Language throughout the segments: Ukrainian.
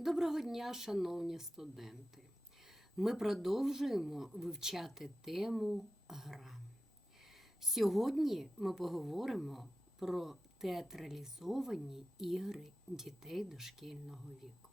Доброго дня, шановні студенти! Ми продовжуємо вивчати тему гра. Сьогодні ми поговоримо про театралізовані ігри дітей дошкільного віку.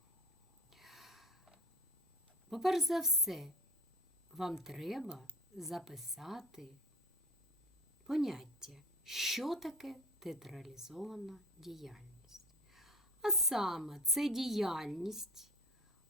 Поперш за все, вам треба записати поняття, що таке театралізована діяльність. А саме це діяльність,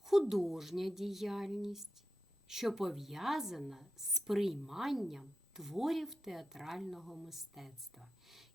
художня діяльність, що пов'язана з прийманням творів театрального мистецтва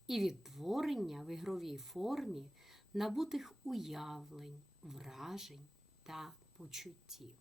і відтворення в ігровій формі набутих уявлень, вражень та почуттів.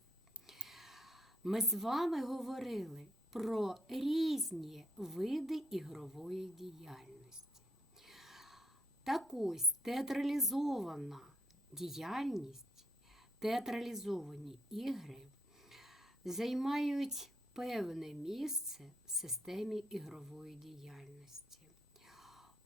Ми з вами говорили про різні види ігрової діяльності. Так ось театралізована діяльність, театралізовані ігри займають певне місце в системі ігрової діяльності.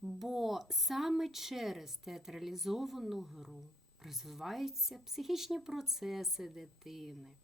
Бо саме через театралізовану гру розвиваються психічні процеси дитини,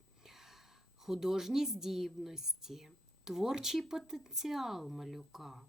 художні здібності, творчий потенціал малюка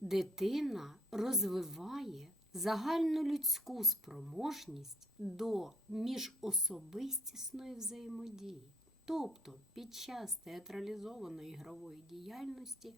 дитина розвиває загальнолюдську спроможність до міжособистісної взаємодії. Тобто під час театралізованої ігрової діяльності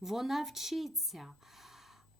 вона вчиться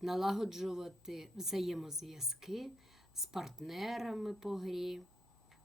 налагоджувати взаємозв'язки з партнерами по грі,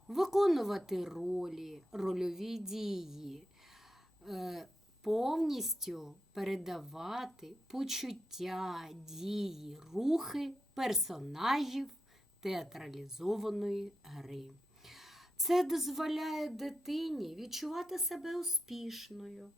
виконувати ролі, рольові дії. Повністю передавати почуття, дії, рухи персонажів театралізованої гри. Це дозволяє дитині відчувати себе успішною,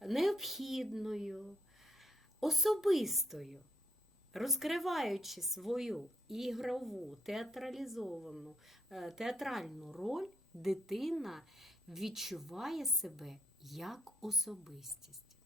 необхідною, особистою, розкриваючи свою ігрову театралізовану е, театральну роль, дитина відчуває себе як особистість.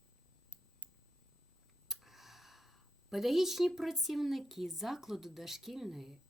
Педагогічні працівники закладу дошкільної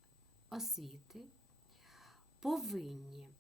освіти повинні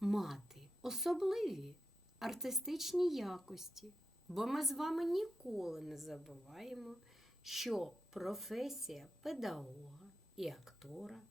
мати особливі артистичні якості, бо ми з вами ніколи не забуваємо, що професія педагога і актора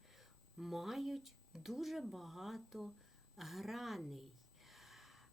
мають дуже багато граней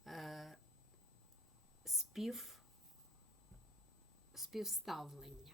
е, спів, співставлення.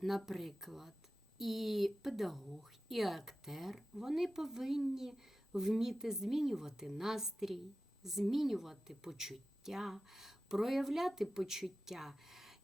Наприклад, і педагог, і актер вони повинні вміти змінювати настрій, змінювати почуття, проявляти почуття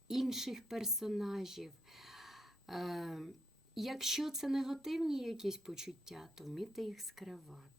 інших персонажів. Е, Якщо це негативні якісь почуття, то вміти їх скривати.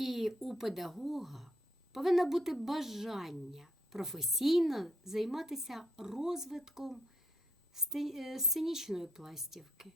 І у педагога повинно бути бажання професійно займатися розвитком е, сценічної пластівки,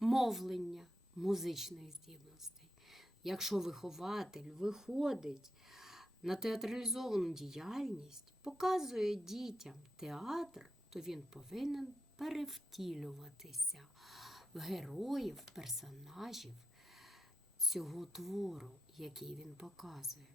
мовлення, музичних здібностей. Якщо вихователь виходить на театралізовану діяльність, показує дітям театр, то він повинен перевтілюватися в героїв, персонажів цього твору, який він показує.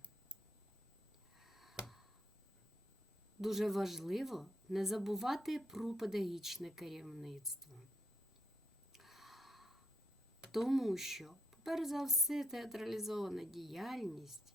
Дуже важливо не забувати про педагогічне керівництво. Тому що, перш за все, театралізована діяльність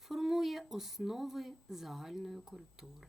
формує основи загальної культури,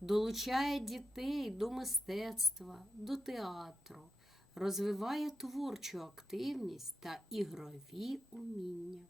долучає дітей до мистецтва, до театру, розвиває творчу активність та ігрові уміння,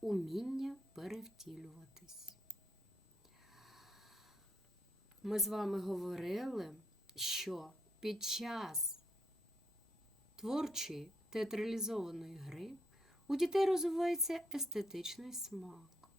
уміння перевтілюватись. Ми з вами говорили, що під час творчої театралізованої гри у дітей розвивається естетичний смак,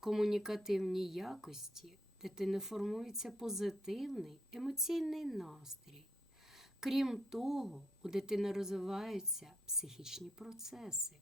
комунікативні якості, дитини формується позитивний емоційний настрій. Крім того, у дитини розвиваються психічні процеси,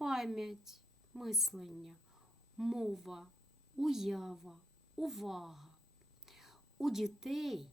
пам'ять, мислення, мова, уява, увага. У дітей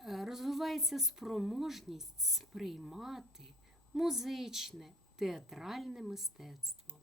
е, розвивається спроможність сприймати музичне, театральне мистецтво.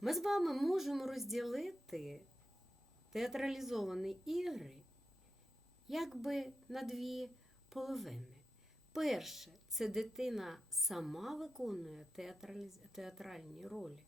Ми з вами можемо розділити театралізовані ігри якби на дві половини. Перше, це дитина сама виконує театральні ролі,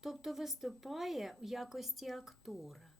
тобто виступає в якості актора.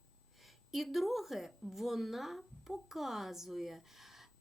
І друге, вона показує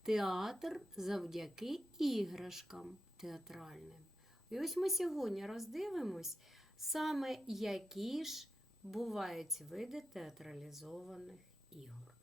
театр завдяки іграшкам театральним. І ось ми сьогодні роздивимось саме які ж бувають види театралізованих ігор.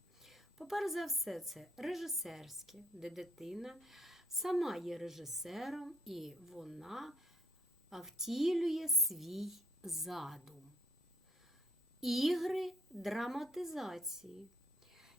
Поперед за все, це режисерське, де дитина сама є режисером і вона втілює свій задум. Ігри драматизації.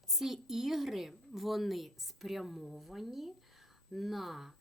Ці ігри вони спрямовані на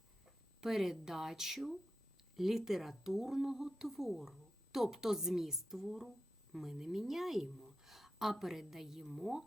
передачу літературного твору. Тобто зміст твору ми не міняємо, а передаємо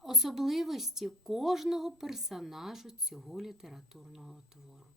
особливості кожного персонажу цього літературного твору.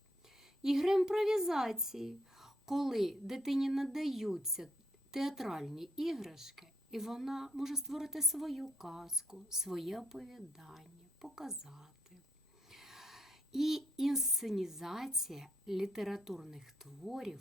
Ігри імпровізації, коли дитині надаються театральні іграшки, і вона може створити свою казку, своє оповідання, показати. І інсценізація літературних творів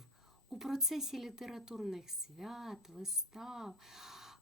у процесі літературних свят, вистав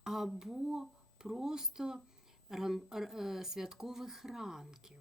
або просто святкових ранків.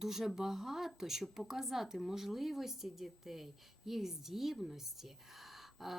Дуже багато, щоб показати можливості дітей, їх здібності.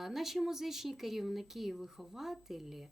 Наші музичні керівники і вихователі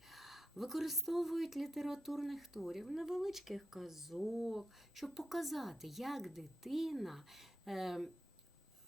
використовують літературних творів, невеличких казок, щоб показати, як дитина е,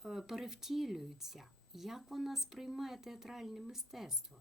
е, перевтілюється, як вона сприймає театральне мистецтво.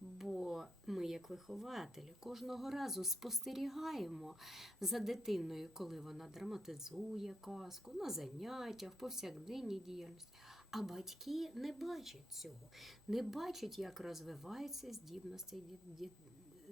Бо ми, як вихователі, кожного разу спостерігаємо за дитиною, коли вона драматизує казку на заняттях, в повсякденній діяльності. А батьки не бачать цього, не бачать, як розвиваються здібності,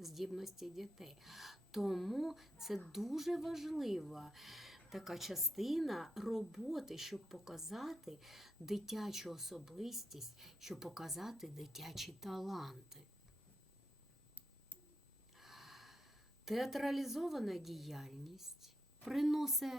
здібності дітей. Тому це дуже важлива така частина роботи, щоб показати дитячу особистість, щоб показати дитячі таланти. Театралізована діяльність приносить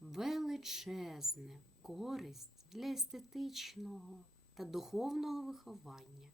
величезне користь для естетичного та духовного виховання,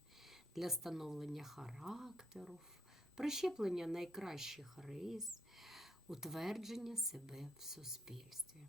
для становлення характеру, прищеплення найкращих рис, утвердження себе в суспільстві.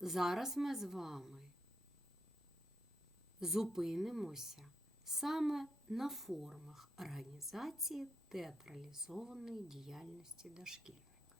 Зараз ми з вами зупинимося саме на формах організації театралізованої діяльності дошкільника.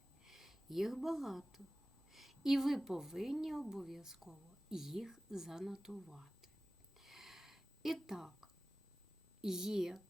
Їх багато. І ви повинні обов'язково їх занотувати. І так, є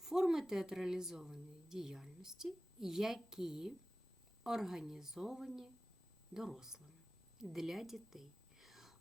форми театралізованої діяльності, які організовані дорослими для дітей.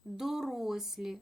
Дорослі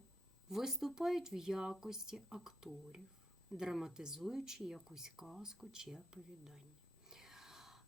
виступають в якості акторів, драматизуючи якусь казку чи оповідання.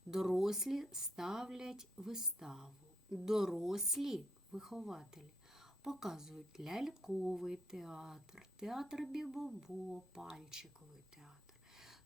Дорослі ставлять виставу, дорослі вихователі показують ляльковий театр, театр бібобо, пальчиковий театр.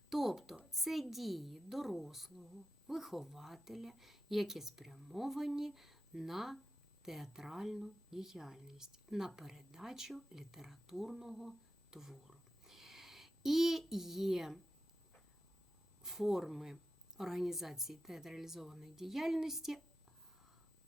Тобто це дії дорослого вихователя, які спрямовані на театральну діяльність, на передачу літературного твору. І є форми організації театралізованої діяльності,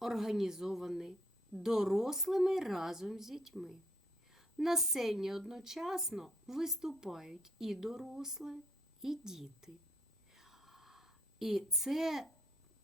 організовані дорослими разом з дітьми. На сцені одночасно виступають і дорослі, і діти. І це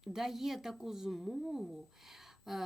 дає таку змогу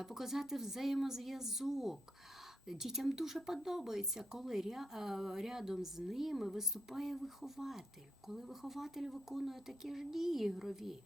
показати взаємозв'язок. Дітям дуже подобається, коли е, рядом з ними виступає вихователь, коли вихователь виконує такі ж дії ігрові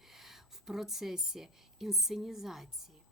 в процесі інсценізації.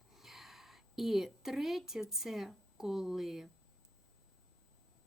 І третє це коли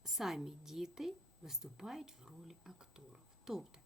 самі діти виступають в ролі акторів. Тобто,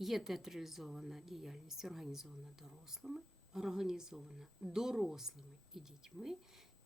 Є театралізована діяльність, організована дорослими, організована дорослими і дітьми,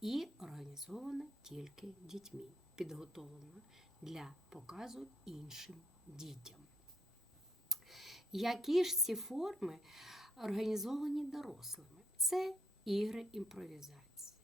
і організована тільки дітьми, підготовлена для показу іншим дітям. Які ж ці форми організовані дорослими? Це ігри імпровізації,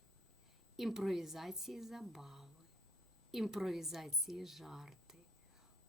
імпровізації забави, імпровізації жарти,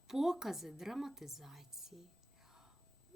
покази драматизації,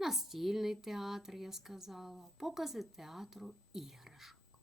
настільний театр, я сказала, покази театру іграшок.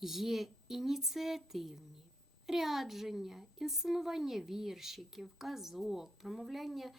Є ініціативні рядження, інсценування віршиків, казок, промовляння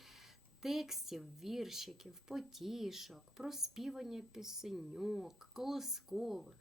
текстів, віршиків, потішок, проспівання пісеньок, колоскових,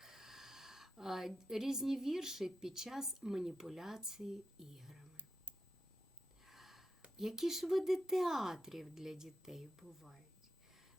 різні вірші під час маніпуляції іграми. Які ж види театрів для дітей бувають?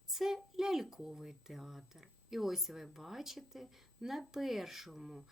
Це ляльковий театр. І ось ви бачите на першому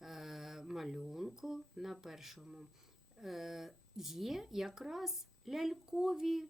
е, малюнку, на першому е, є якраз лялькові,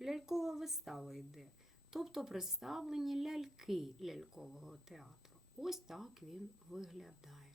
лялькова вистава йде. Тобто представлені ляльки лялькового театру. Ось так він виглядає.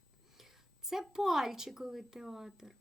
Це пальчиковий театр,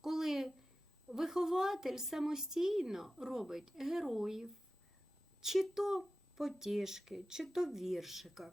коли вихователь самостійно робить героїв, чи то потішки, чи то віршика,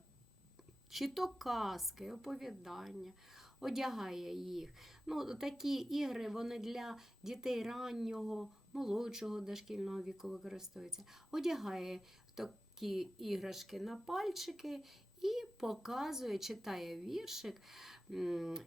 чи то казки, оповідання, одягає їх. Ну, Такі ігри вони для дітей раннього, молодшого дошкільного віку використовуються. Одягає такі іграшки на пальчики і показує, читає віршик,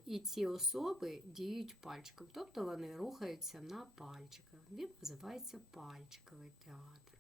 і ці особи діють пальчиком. Тобто вони рухаються на пальчиках. Він називається пальчиковий театр.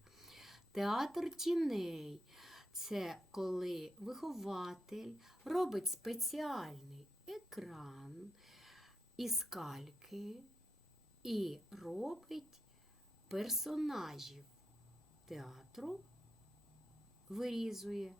Театр тіней це коли вихователь робить спеціальний екран із кальки і робить персонажів театру, вирізує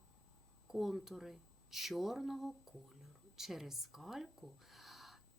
контури чорного кольору. Через кальку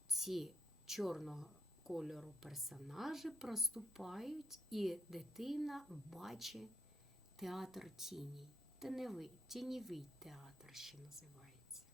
ці чорного кольору персонажі проступають, і дитина бачить театр тіні. Теневий, тіньовий театр ще називається.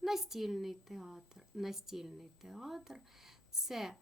Настільний театр. Настільний театр це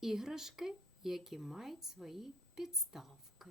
іграшки, які мають свої підставки.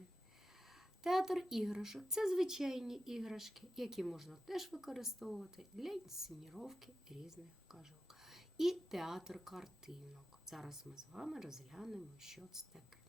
Театр іграшок це звичайні іграшки, які можна теж використовувати для інсценіровки різних кажок. І театр картинок. Зараз ми з вами розглянемо, що це таке.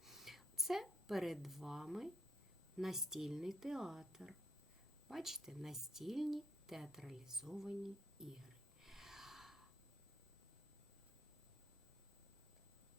Це перед вами настільний театр. Бачите, настільні театралізовані ігри.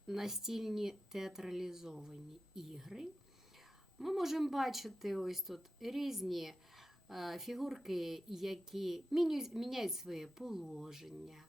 Настільні театралізовані ігри. Ми можемо бачити ось тут різні е, фігурки, які міняють, своє положення,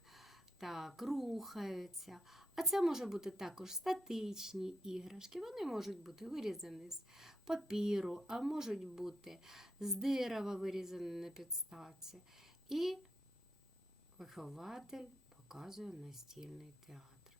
так, рухаються. А це може бути також статичні іграшки. Вони можуть бути вирізані з папіру, а можуть бути з дерева вирізані на підставці. І вихователь показує настільний театр.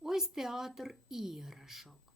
Ось театр іграшок.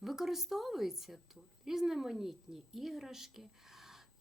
Використовуються тут різноманітні іграшки.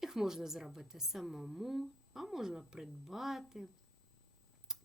Їх можна зробити самому, а можна придбати.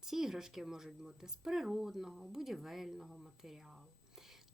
Ці іграшки можуть бути з природного, будівельного матеріалу.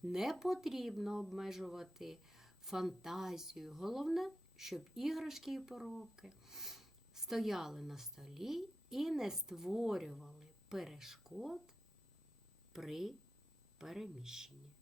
Не потрібно обмежувати фантазію. Головне, щоб іграшки і поробки стояли на столі і не створювали перешкод при переміщенні.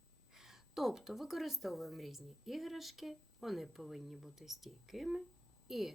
Тобто використовуємо різні іграшки, вони повинні бути стійкими і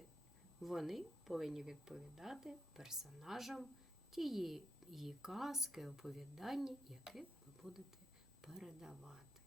вони повинні відповідати персонажам тієї казки, оповідання, яке ви будете передавати.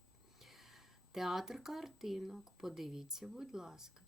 Театр картинок, подивіться, будь ласка.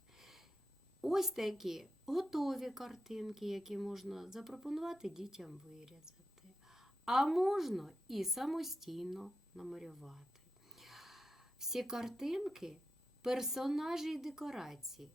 Ось такі готові картинки, які можна запропонувати дітям вирізати. А можна і самостійно намалювати. Всі картинки, персонажі і декорації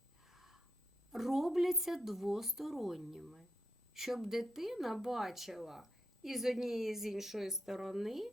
робляться двосторонніми, щоб дитина бачила і з однієї і з іншої сторони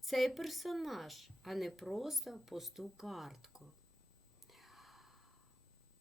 цей персонаж, а не просто пусту картку.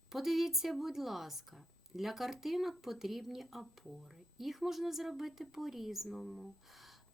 Подивіться, будь ласка, для картинок потрібні опори. Їх можна зробити по-різному.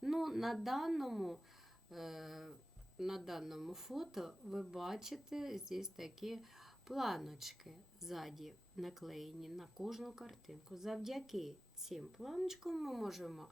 Ну, на даному, е, на даному фото ви бачите здесь такі планочки ззаді наклеєні на кожну картинку. Завдяки цим планочкам ми можемо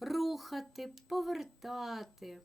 рухати, повертати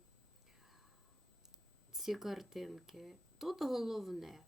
ці картинки. Тут головне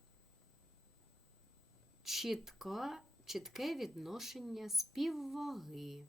чітка, чітке відношення співваги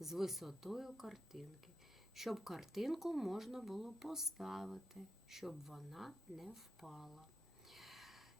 з висотою картинки, щоб картинку можна було поставити, щоб вона не впала.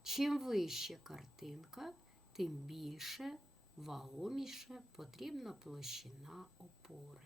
Чим вище картинка, тим більше, вагоміше потрібна площина опори.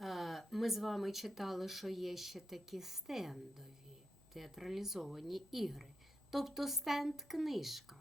Е, Ми з вами читали, що є ще такі стендові театралізовані ігри, тобто стенд-книжка.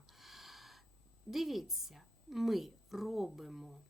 Дивіться, ми робимо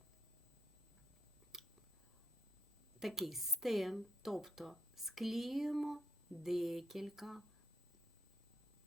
такий стенд, тобто склеюємо декілька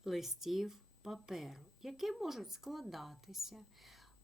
листів паперу, які можуть складатися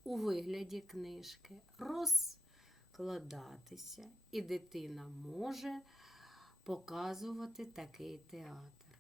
у вигляді книжки, розкладатися, і дитина може показувати такий театр.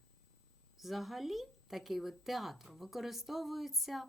Взагалі, такий вид театру використовується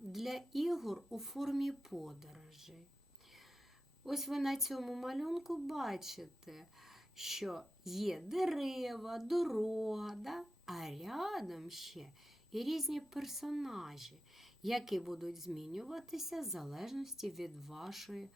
для ігор у формі подорожі. Ось ви на цьому малюнку бачите, що є дерева, дорога, да? а рядом ще і різні персонажі, які будуть змінюватися в залежності від вашої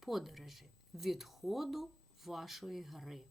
подорожі, від ходу вашої гри.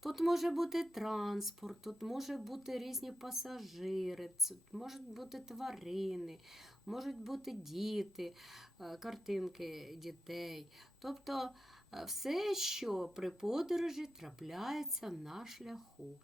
Тут може бути транспорт, тут може бути різні пасажири, тут можуть бути тварини, можуть бути діти, е, картинки дітей. Тобто е, все, що при подорожі трапляється на шляху.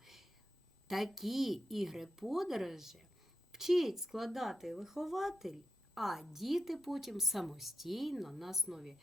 Такі ігри подорожі вчить складати вихователь, а діти потім самостійно на основі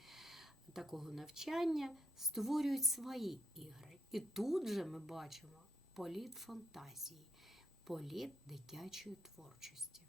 такого навчання створюють свої ігри. І тут же ми бачимо політ фантазії, політ дитячої творчості.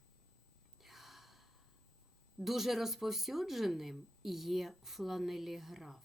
Дуже розповсюдженим є фланеліграф.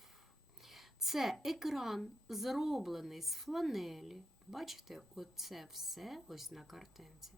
Це екран, зроблений з фланелі. Бачите, оце все ось на картинці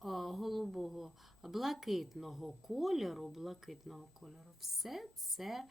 голубого блакитного кольору, блакитного кольору, все це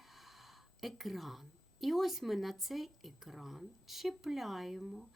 екран. І ось ми на цей екран чіпляємо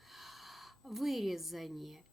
вирізані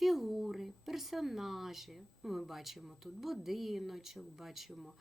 фігури, персонажі. Ми бачимо тут будиночок, бачимо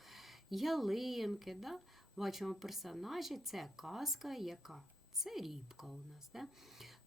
ялинки, да? бачимо персонажі, це казка, яка? Це рібка у нас. Да?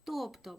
Тобто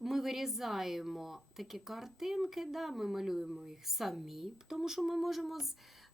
ми вирізаємо такі картинки, да, ми малюємо їх самі, тому що ми можемо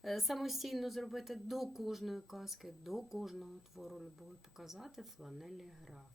е, самостійно зробити до кожної казки, до кожного твору любові показати фланелі граф.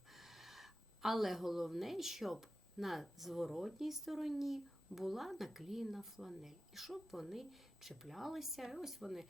Але головне, щоб на зворотній стороні була наклеєна фланель. І щоб вони чіплялися, і ось вони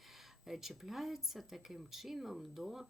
е, чіпляються таким чином до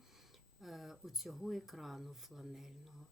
е, цього екрану фланельного.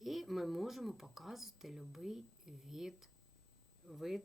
І ми можемо показувати будь-який від, вид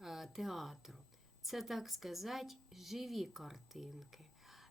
е, театру. Це, так сказати, живі картинки.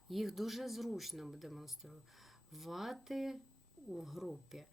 Їх дуже зручно демонструвати у групі.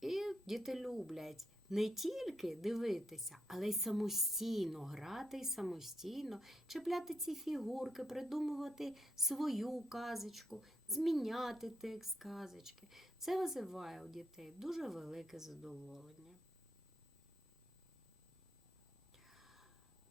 І діти люблять не тільки дивитися, але й самостійно грати і самостійно чіпляти ці фігурки, придумувати свою казочку, зміняти текст казочки. Це визиває у дітей дуже велике задоволення.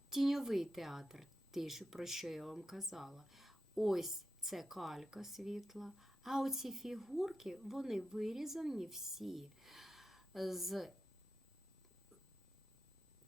Тіньовий театр, те, про що я вам казала. Ось це калька світла. А оці фігурки, вони вирізані всі з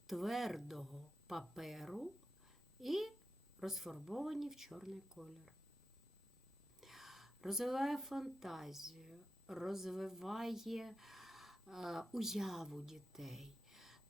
твердого паперу і розфарбовані в чорний колір. Розвиває фантазію, розвиває е, уяву дітей,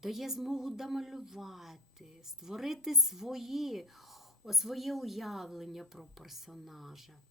дає змогу домалювати, створити свої, своє уявлення про персонажа.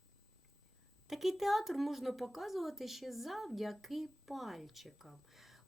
Такий театр можна показувати ще завдяки пальчикам.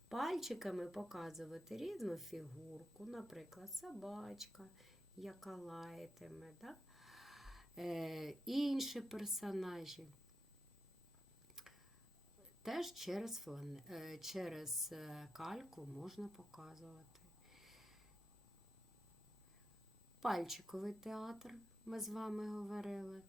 пальчиками показувати різну фігурку, наприклад, собачка, яка лаятиме, да? е, інші персонажі. Теж через, флан... е, через е, кальку можна показувати. Пальчиковий театр, ми з вами говорили,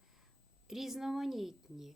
різноманітні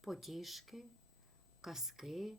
потішки, казки,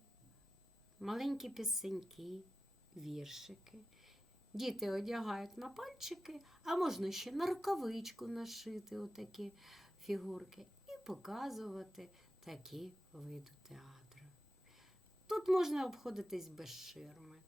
маленькі пісеньки, віршики. Діти одягають на пальчики, а можна ще на рукавичку нашити отакі фігурки і показувати такі види театру. Тут можна обходитись без ширми,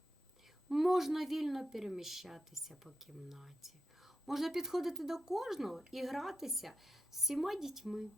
можна вільно переміщатися по кімнаті, можна підходити до кожного і гратися з всіма дітьми.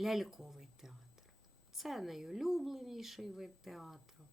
Ляльковий театр. Це найулюбленіший вид театру.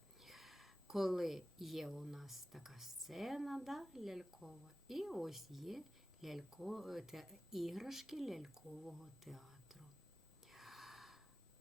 Коли є у нас така сцена, да, лялькова, і ось є лялько, те, іграшки лялькового театру.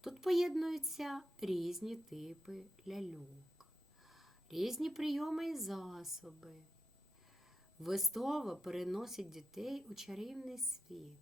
Тут поєднуються різні типи ляльок, різні прийоми і засоби. Вистава переносить дітей у чарівний світ,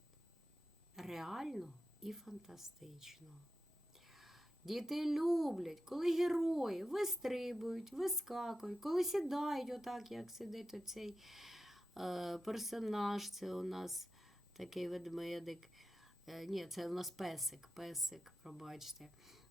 реально і фантастично. Діти люблять, коли герої вистрибують, вискакують, коли сідають, отак, як сидить оцей е, персонаж, це у нас такий ведмедик. Е, ні, це у нас песик, песик, пробачте.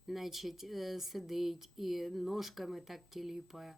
Значить, е, сидить і ножками так тіліпає.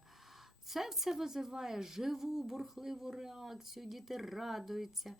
Це все визиває живу, бурхливу реакцію, діти радуються.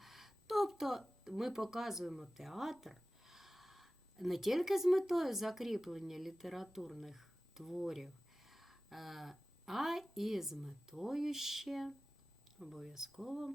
Тобто ми показуємо театр не тільки з метою закріплення літературних творів, е, а і з метою ще обов'язково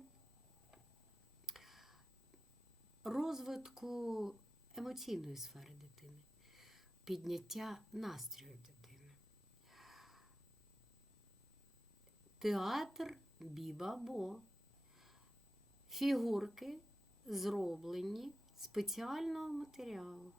розвитку емоційної сфери дитини, підняття настрою дитини. Театр Бібабо. Фігурки зроблені спеціального матеріалу.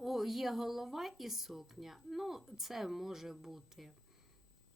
О, є голова і сукня. Ну, це може бути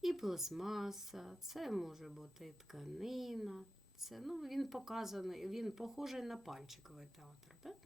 і пластмаса, це може бути і тканина. Це, ну, він показаний, він похожий на пальчиковий театр. Так?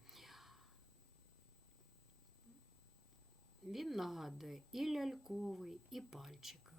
Він нагадує і ляльковий, і пальчиковий.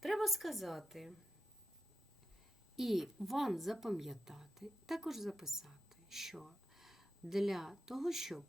Треба сказати і вам запам'ятати, також записати, що для того, щоб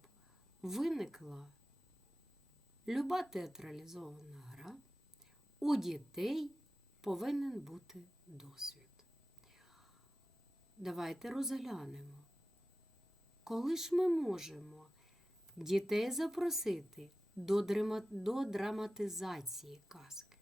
виникла люба театралізована гра, у дітей повинен бути досвід. Давайте розглянемо, коли ж ми можемо дітей запросити до, драма... до драматизації казки,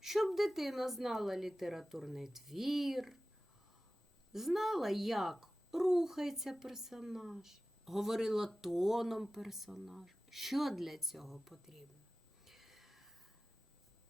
щоб дитина знала літературний твір, знала, як рухається персонаж, говорила тоном персонаж. Що для цього потрібно?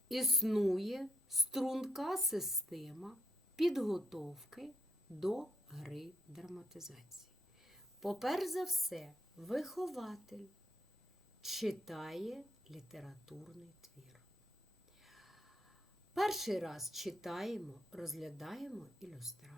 Існує струнка система підготовки до гри драматизації. Поперш за все, вихователь читає літературний твір. Перший раз читаємо, розглядаємо ілюстрації.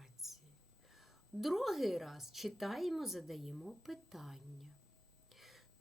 Другий раз читаємо, задаємо питання.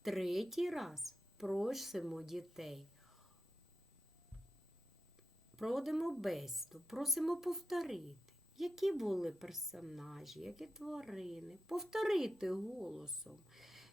Третій раз просимо дітей. Проводимо бесіду, просимо повторити, які були персонажі, які тварини, повторити голосом,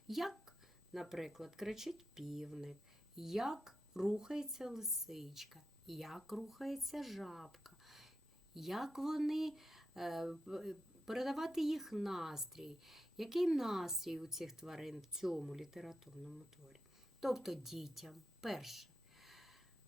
як, наприклад, кричить півник, як рухається лисичка, як рухається жабка, як вони е, передавати їх настрій, який настрій у цих тварин в цьому літературному творі. Тобто дітям, перше,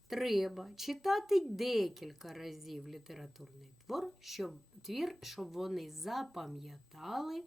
треба читати декілька разів літературний твор, щоб, твір, щоб вони запам'ятали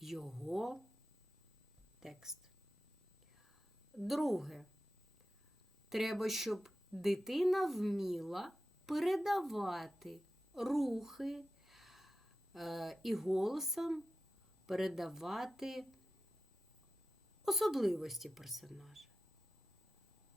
його текст. Друге, треба, щоб дитина вміла передавати рухи і голосом передавати особливості персонажа.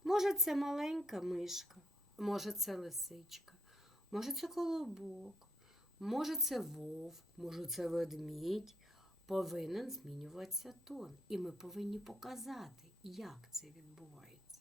Може, це маленька мишка, може, це лисичка, може, це колобок, може, це вовк, може, це ведмідь. Повинен змінюватися тон. І ми повинні показати, як це відбувається.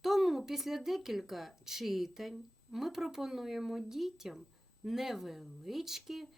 Тому після декілька читань ми пропонуємо дітям невеличкі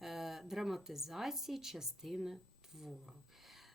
е, драматизації частини твору.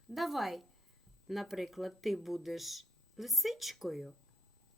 Давай, наприклад, ти будеш лисичкою,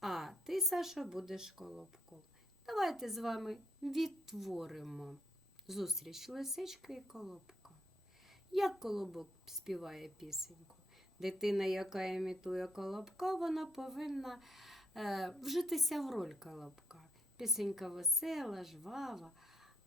а ти, Саша, будеш колобком. Давайте з вами відтворимо зустріч лисички і колобка. Як колобок співає пісеньку? Дитина, яка імітує колобка, вона повинна е, вжитися в роль колобка. Пісенька весела, жвава,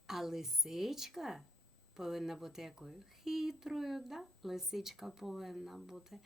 а лисичка повинна бути якою хитрою, да? лисичка повинна бути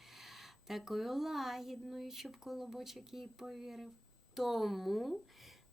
такою лагідною, щоб колобочок їй повірив. Тому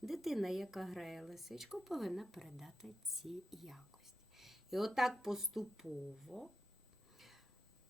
дитина, яка грає лисичку, повинна передати ці якості. І отак поступово,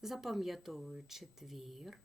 запам'ятовуючи твір,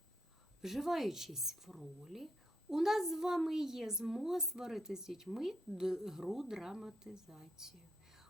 вживаючись в ролі, у нас з вами є змога створити з дітьми гру драматизацію.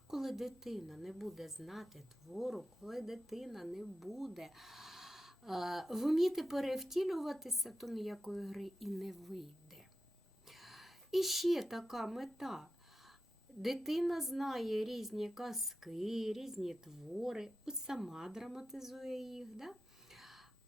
Коли дитина не буде знати твору, коли дитина не буде е, вміти перевтілюватися, то ніякої гри і не вийде. І ще така мета. Дитина знає різні казки, різні твори, ось сама драматизує їх. Да?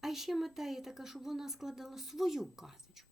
А ще мета є така, щоб вона складала свою казочку.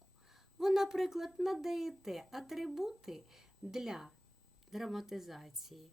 Ви, наприклад, надаєте атрибути для драматизації.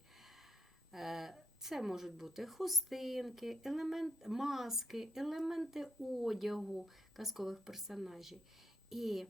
Е, Це можуть бути хустинки, елемент, маски, елементи одягу казкових персонажів. І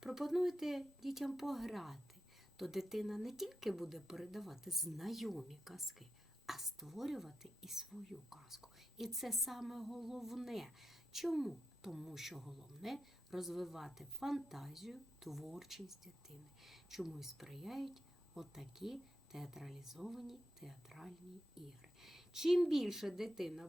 пропонуєте дітям пограти, то дитина не тільки буде передавати знайомі казки, а створювати і свою казку. І це саме головне. Чому? Тому що головне розвивати фантазію, творчість дитини. Чому і сприяють отакі театралізовані театральні ігри. Чим більше дитина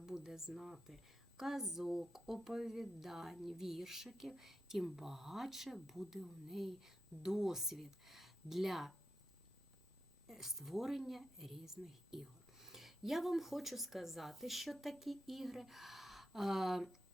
буде знати казок, оповідань, віршиків, тим багатше буде у неї досвід для створення різних ігор. Я вам хочу сказати, що такі ігри,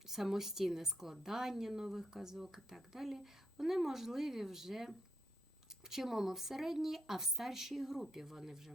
самостійне складання нових казок і так далі, вони можливі вже вчимо ми в середній, а в старшій групі вони вже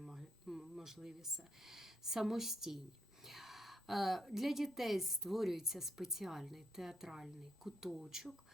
можливі самостійні. Е, Для дітей створюється спеціальний театральний куточок,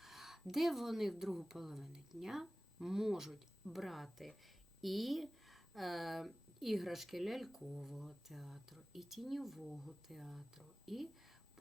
де вони в другу половину дня можуть брати і е, іграшки лялькового театру, і тіньового театру, і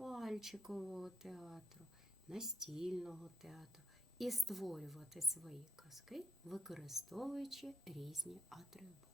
пальчикового театру, настільного театру, і створювати свої казки, використовуючи різні атрибути.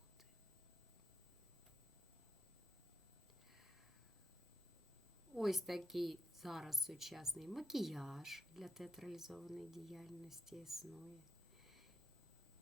Ось такий зараз сучасний макіяж для театралізованої діяльності існує.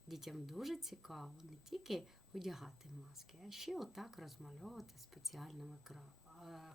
Дітям дуже цікаво не тільки одягати маски, а ще отак розмальовувати спеціальними е,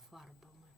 фарбами.